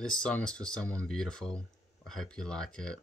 This song is for someone beautiful. I hope you like it.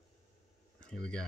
Here we go.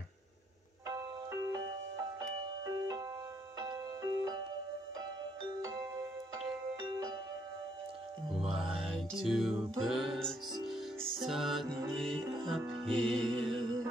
Why do birds suddenly appear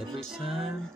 every time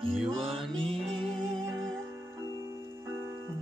you are near?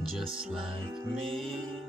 Just like me,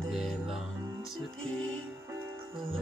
they long to be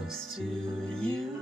close to you.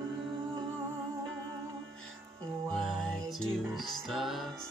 Why do stars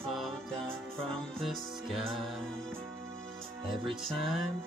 fall down from the sky every time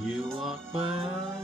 you walk by?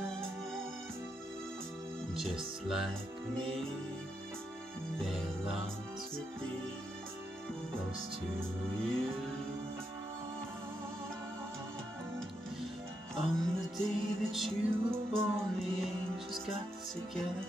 Just like me, they long to be close to you. On the day that you were born, got together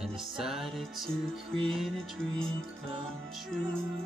and decided to create a dream come true.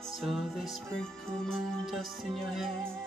So they sprinkle moon dust in your hair,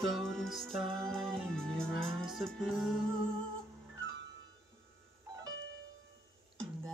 golden star in your eyes of blue.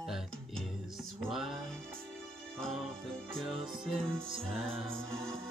That is why all the girls in town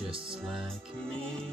just like me.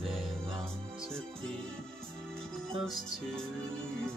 They long to be close to you.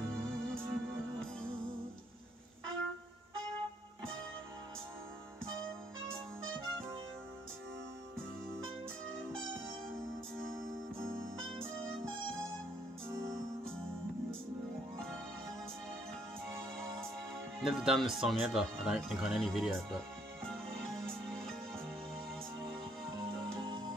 Never done this song ever, I don't think on any video, but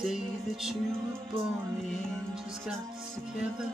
day that you were born, the angels got together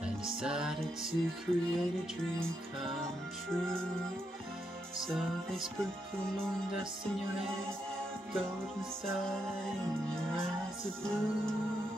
and decided to create a dream come true. So they sprinkle moon dust in your hair, golden starlight in your eyes of blue.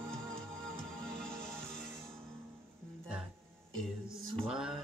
That is why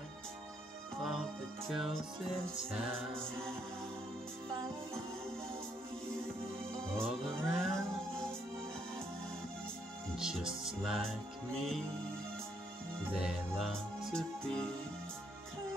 all the girls in town just like me. They long to be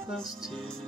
close to you.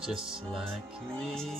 Just like me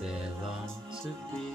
they long to be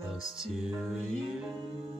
close to you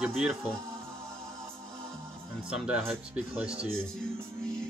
You're beautiful. And someday I hope to be close to you.